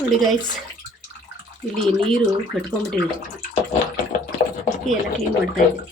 ನೋಡಿ ಗೈಸ್ ಇಲ್ಲಿ ನೀರು ಕಟ್ಕೊಂಡ್ಬಿಟ್ಟಿದೆ. ಅದಕ್ಕೆ ಎಲ್ಲ ಕ್ಲೀನ್ ಮಾಡ್ತಾ ಇದ್ದೆ.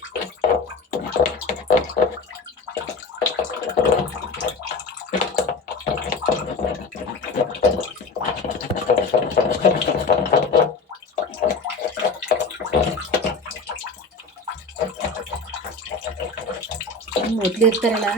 ಮೊದಲಿರ್ತಾರಲ್ಲ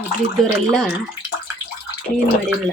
ಮೊದಲಿದ್ದವರೆಲ್ಲ ಕ್ಲೀನ್ ಮಾಡಿರಲ್ಲ.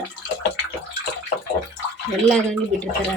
ಎಲ್ಲ ಹಂಗೆ ಬಿಟ್ಟಿರ್ತಾರೆ.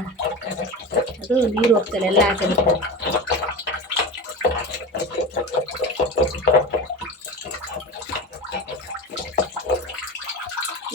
ಅದು ನೀರು ಹೋಗ್ತಾರೆ ಎಲ್ಲ ಹಾಕಿರ್ತಾರೆ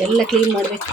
ಎಲ್ಲ ಕ್ಲೀನ್ ಮಾಡಬೇಕು.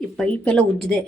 ಈ ಪೈಪ್ ಎಲ್ಲ ಉಜ್ಜಿದೆ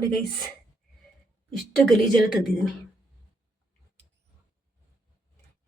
ನೋಡಿ ಗೈಸ್ ಇಷ್ಟು ಗಲೀಜೆಲ್ಲ ತೆಗ್ದಿದ್ದೀನಿ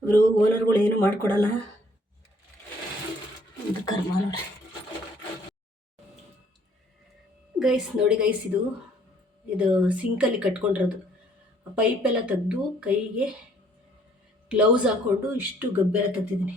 ಇವರು ಓನರ್ಗಳು ಏನು ಮಾಡಿಕೊಡಲ್ಲ. ಒಂದು ಕರ್ಮ ನೋಡ್ರಿ ಗೈಸ್ ನೋಡಿ ಗೈಸ್ ಇದು ಇದು ಸಿಂಕಲ್ಲಿ ಕಟ್ಕೊಂಡಿರೋದು. ಪೈಪೆಲ್ಲ ತೆಗೆದು ಕೈಗೆ ಗ್ಲೌಸ್ ಹಾಕ್ಕೊಂಡು ಇಷ್ಟು ಗಬ್ಬೆಲ್ಲ ತೆಗ್ದಿದ್ದೀನಿ.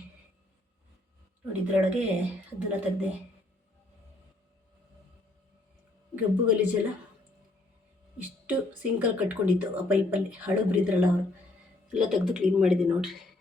ನೋಡಿ ಇದರೊಳಗೆ ಅದನ್ನು ತೆಗ್ದೆ. ಗಬ್ಬು ಗಲೀಜೆಲ್ಲ. ಇಷ್ಟು ಸಿಂಕಲ್ಲಿ ಕಟ್ಕೊಂಡಿತ್ತು ಆ ಪೈಪಲ್ಲಿ. ಹಳಬ್ರು ಬ್ರಿದ್ರಲ್ಲ ಅವರು. ಎಲ್ಲ ತೆಗೆದು ಕ್ಲೀನ್ ಮಾಡಿದೆ ನೋಡ್ರಿ.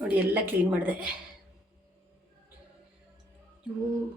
ನೋಡಿ ಎಲ್ಲ ಕ್ಲೀನ್ ಮಾಡಿದೆ. ಇವು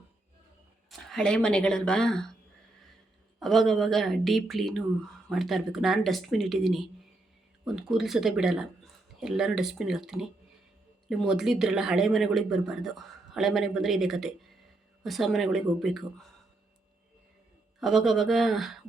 ಹಳೆ ಮನೆಗಳಲ್ವಾ? ಅವಾಗವಾಗ ಡೀಪ್ ಕ್ಲೀನು ಮಾಡ್ತಾ ಇರಬೇಕು. ನಾನು ಡಸ್ಟ್ಬಿನ್ ಇಟ್ಟಿದ್ದೀನಿ. ಒಂದು ಕೂದಲು ಸತೆ ಬಿಡೋಲ್ಲ. ಎಲ್ಲರೂ ಡಸ್ಟ್ಬಿನ್ಗೆ ಹಾಕ್ತೀನಿ. ಇಲ್ಲಿ ಮೊದಲಿದ್ರಲ್ಲ ಹಳೆ ಮನೆಗಳಿಗೆ ಬರಬಾರ್ದು. ಹಳೆ ಮನೆಗೆ ಬಂದರೆ ಇದೇ ಕತೆ. ಹೊಸ ಮನೆಗಳಿಗೆ ಹೋಗಬೇಕು. ಅವಾಗವಾಗ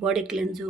ಬಾಡಿ ಕ್ಲೀನ್ಸು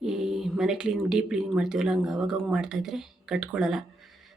ಈ ಮನೆ ಕ್ಲೀನ್ ಡೀಪ್ ಕ್ಲೀನಿಂಗ್ ಮಾಡ್ತೀವಲ್ಲ, ಹಂಗೆ ಅವಾಗವಾಗ ಮಾಡ್ತಾಯಿದ್ರೆ ಕಟ್ಕೊಳ್ಳಲ್ಲ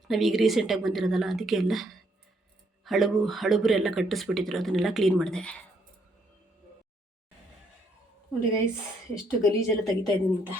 ನಾವೀಗ ರೀಸೆಂಟಾಗಿ ಬಂದಿರೋದಲ್ಲ, ಅದಕ್ಕೆ ಎಲ್ಲ ಹಳಬು ಹಳಬರು ಎಲ್ಲ ಕಟ್ಟಿಸ್ಬಿಟ್ಟಿದ್ರು, ಅದನ್ನೆಲ್ಲ ಕ್ಲೀನ್ ಮಾಡಿದೆ. ನೋಡಿ ಗೈಸ್ ಎಷ್ಟು ಗಲೀಜೆಲ್ಲ ತೆಗಿತಾ ಇದ್ದೀನಿ ಅಂತ.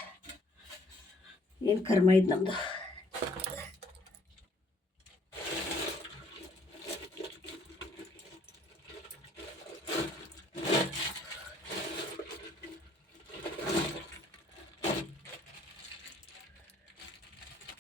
ಏನು ಕರ್ಮ ಇದು ನಮ್ಮದು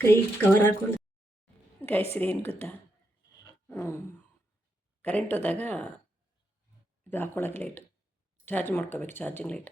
ಕೈ ಕವರ್ ಹಾಕೊಂಡು. ಗಾಯಸ್ರಿ ಏನು ಗೊತ್ತಾ? ಕರೆಂಟ್ ಹೋದಾಗ ಇದು ಹಾಕ್ಕೊಳ್ಳೋಕೆ ಲೈಟ್ ಚಾರ್ಜ್ ಮಾಡ್ಕೋಬೇಕು ಚಾರ್ಜಿಂಗ್ ಲೈಟ್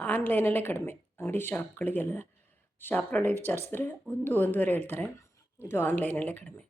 ಆನ್ಲೈನಲ್ಲೇ ಕಡಿಮೆ. ಅಂಗಡಿ ಶಾಪ್ಗಳಿಗೆಲ್ಲ ಶಾಪ್ಗಳಲ್ಲಿ ವಿಚಾರಿಸಿದ್ರೆ ಒಂದು, ಒಂದೂವರೆ ಹೇಳ್ತಾರೆ. ಇದು ಆನ್ಲೈನಲ್ಲೇ ಕಡಿಮೆ.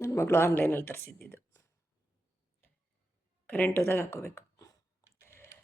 ನನ್ನ ಮಗಳು ಆನ್ಲೈನಲ್ಲಿ ತರಿಸಿದ್ದಿದ್ದು ಕರೆಂಟ್ ಹೋದಾಗ ಹಾಕ್ಕೋಬೇಕು.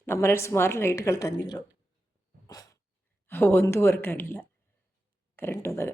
ನಮ್ಮ ಮನೇಲಿ ಸುಮಾರು ಲೈಟ್ಗಳು ತಂದಿದ್ರು. ಒಂದು ವರ್ಕ್ ಆಗಲಿಲ್ಲ ಕರೆಂಟ್ ಹೋದಾಗ.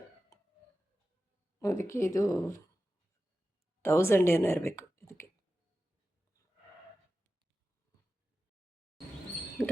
ಅದಕ್ಕೆ ಇದು ತೌಸಂಡ್ ಏನೋ ಇರಬೇಕು ಇದಕ್ಕೆ.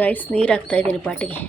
ಗಾಯ್ಸ್ ನೀರು ಹಾಕ್ತಾ ಇದ್ದೀನಿ ಪಾಟಿಗೆ.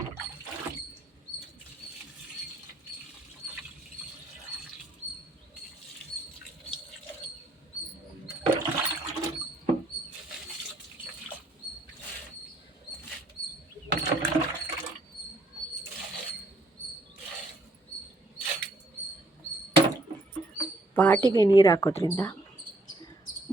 ಪಾಟಿಗೆ ನೀರು ಹಾಕೋದ್ರಿಂದ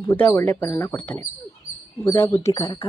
ಬುಧ ಒಳ್ಳೆ ಫಲನ ಕೊಡ್ತಾನೆ. ಬುಧ ಬುದ್ಧಿಕಾರಕ.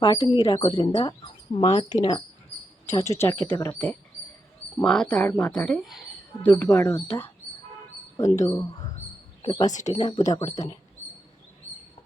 ಪಾಟಿ ನೀರು ಹಾಕೋದ್ರಿಂದ ಮಾತಿನ ಚಾಚು ಚಾಕ್ಯತೆ ಬರುತ್ತೆ. ಮಾತಾಡಿ ಮಾತಾಡಿ ದುಡ್ಡು ಮಾಡುವಂಥ ಒಂದು ಕೆಪಾಸಿಟಿನ ಬುಧ ಕೊಡ್ತಾನೆ.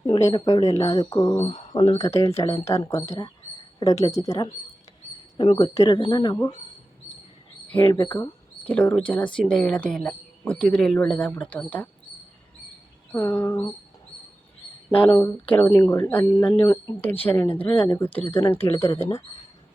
ಇವಳೇನಪ್ಪ ಇವಳು ಎಲ್ಲದಕ್ಕೂ ಒಂದೊಂದು ಕತೆ ಹೇಳ್ತಾಳೆ ಅಂತ ಅನ್ಕೊತೀರ? ಅಡಗ್ಲಜ್ಜಿದ್ದೀರ? ನಮಗೆ ಗೊತ್ತಿರೋದನ್ನು ನಾವು ಹೇಳಬೇಕು. ಕೆಲವರು ಜನಸಿಂದ ಹೇಳೋದೇ ಇಲ್ಲ. ಗೊತ್ತಿದ್ರೆ ಎಲ್ಲಿ ಒಳ್ಳೆಯದಾಗ್ಬಿಡ್ತು ಅಂತ. ನಾನು ಕೆಲವು ನಿಂಗೆ ನನ್ನ ಇಂಟೆನ್ಷನ್ ಏನಂದರೆ ನನಗೆ ಗೊತ್ತಿರೋದು, ನಂಗೆ ತಿಳಿದಿರೋದನ್ನು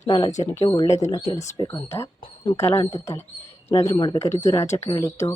ನಾಲ್ಕು ಜನಕ್ಕೆ ಒಳ್ಳೆಯದನ್ನು ತಿಳಿಸ್ಬೇಕು ಅಂತ. ನಮ್ಮ ಕಲಾ ಅಂತಿರ್ತಾಳೆ ಏನಾದರೂ ಮಾಡ್ಬೇಕಾದ್ರೆ ಇದು ರಾಜ ಹೇಳಿತ್ತು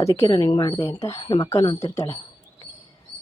ಅದಕ್ಕೆ ನಾನು ಹಿಂಗೆ ಮಾಡಿದೆ ಅಂತ ನಮ್ಮ ಅಕ್ಕನೂ ಅಂತಿರ್ತಾಳೆ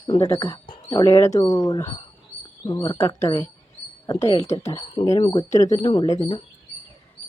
ನಮ್ಮ ದೊಡ್ಡಕ್ಕ ಅವಳು ಹೇಳೋದು ವರ್ಕ್ ಆಗ್ತವೆ ಅಂತ ಹೇಳ್ತಿರ್ತಾಳೆ. ಹಿಂಗೆ ನಿಮ್ಗೆ ಗೊತ್ತಿರೋದನ್ನು ಒಳ್ಳೆಯದನ್ನು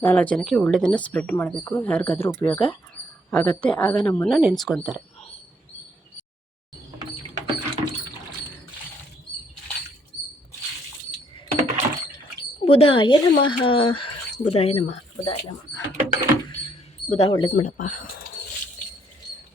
ನಾಲ್ಕು ಜನಕ್ಕೆ ಒಳ್ಳೆಯದನ್ನು ಸ್ಪ್ರೆಡ್ ಮಾಡಬೇಕು, ಯಾರಿಗಾದ್ರೂ ಉಪಯೋಗ ಆಗುತ್ತೆ, ಆಗ ನಮ್ಮನ್ನು ನೆನೆಸ್ಕೊತಾರೆ. ಬುಧಾಯ ನಮಃ. ಬುಧಾಯ ನಮಃ ಬುಧಾಯ ನಮಃ. ಬುಧ ಒಳ್ಳೇದು ಮಾಡಪ್ಪ.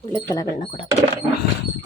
ಒಳ್ಳೆ ಫಲಗಳನ್ನ ಕೊಡಪ್ಪ.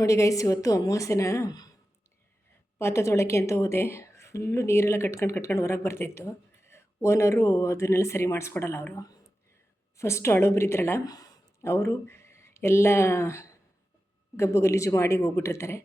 ನೋಡಿ ಗೈಸ್ ಇವತ್ತು ಅಮಾವಾಸ್ಯೆನ ಪಾತ್ರೆ ತೊಳಕ್ಕೆ ಅಂತ ಹೋದೆ. ಫುಲ್ಲು ನೀರೆಲ್ಲ ಕಟ್ಕೊಂಡು ಕಟ್ಕೊಂಡು ಹೊರಗೆ ಬರ್ತಿತ್ತು. ಓನರು ಅದನ್ನೆಲ್ಲ ಸರಿ ಮಾಡಿಸ್ಕೊಡಲ್ಲ ಅವರು. ಫಸ್ಟು ಇದ್ರಲ್ಲ, ಅವರು ಎಲ್ಲ ಗಬ್ಬು ಗಲೀಜು ಮಾಡಿ ಹೋಗ್ಬಿಟ್ಟಿರ್ತಾರೆ.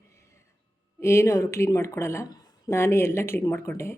ಏನು ಅವರು ಕ್ಲೀನ್ ಮಾಡಿಕೊಡಲ್ಲ. ನಾನೇ ಎಲ್ಲ ಕ್ಲೀನ್ ಮಾಡಿಕೊಂಡೆ.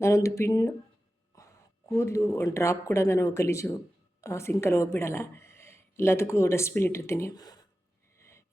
ನಾನೊಂದು ಪಿನ್ ಕೂದಲು, ಒಂದು ಡ್ರಾಪ್ ಕೂಡ ನಾನು ಗಲೀಜು ಸಿಂಕಲ್ಲಿ ಹೋಗ್ಬಿಡಲ್ಲ. ಎಲ್ಲದಕ್ಕೂ ಡಸ್ಟ್ಬಿನ್ ಇಟ್ಟಿರ್ತೀನಿ.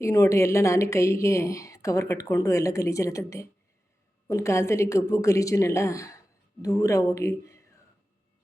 ಈಗ ನೋಡಿರಿ ಎಲ್ಲ ನಾನೇ ಕೈಗೆ ಕವರ್ ಕಟ್ಕೊಂಡು ಎಲ್ಲ ಗಲೀಜೆಲ್ಲ ತೆಗ್ದೆ ಒಂದು ಕಾಲದಲ್ಲಿ ಗಬ್ಬು ಗಲೀಜನ್ನೆಲ್ಲ ದೂರ ಹೋಗಿ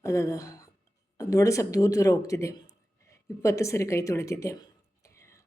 ಅದ ಅದು ನೋಡಿ ಸ್ವಲ್ಪ ದೂರ ದೂರ ಹೋಗ್ತಿದ್ದೆ ಇಪ್ಪತ್ತು ಸರಿ ಕೈ ತೊಳಿತಿದ್ದೆ.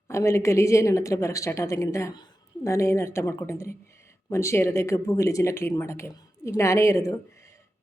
ಆಮೇಲೆ ಗಲೀಜೆ ನನ್ನ ಹತ್ರ ಬರೋಕ್ಕೆ ಸ್ಟಾರ್ಟ್ ಆದಾಗಿಂದ ನಾನೇನು ಅರ್ಥ ಮಾಡ್ಕೊಂಡೆಂದರೆ ಮನುಷ್ಯ ಇರೋದೇ ಗಬ್ಬು ಗಲೀಜನ್ನ ಕ್ಲೀನ್ ಮಾಡೋಕ್ಕೆ. ಈಗ ನಾನೇ ಇರೋದು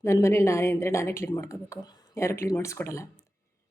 ನನ್ನ ಮನೇಲಿ ನಾನೇ ಅಂದರೆ ನಾನೇ ಕ್ಲೀನ್ ಮಾಡ್ಕೋಬೇಕು. ಯಾರು ಕ್ಲೀನ್ ಮಾಡಿಸ್ಕೊಡಲ್ಲ.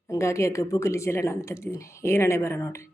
ಹಂಗಾಗಿ ಆ ಗಬ್ಬು ಗಲೀಜೆಲ್ಲ ನಾನು ತೆಗ್ದಿದ್ದೀನಿ ಏನು ಹಣೆ ಬರ ನೋಡಿರಿ.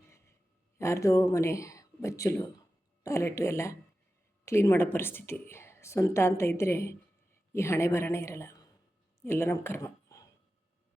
ಯಾರ್ದೋ ಮನೆ ಬಚ್ಚಲು, ಟಾಯ್ಲೆಟು ಎಲ್ಲ ಕ್ಲೀನ್ ಮಾಡೋ ಪರಿಸ್ಥಿತಿ. ಸ್ವಂತ ಅಂತ ಇದ್ದರೆ ಈ ಹಣೆ ಇರೋಲ್ಲ ಇರಲ್ಲ. ಎಲ್ಲ ನಮ್ಮ ಕರ್ಮ.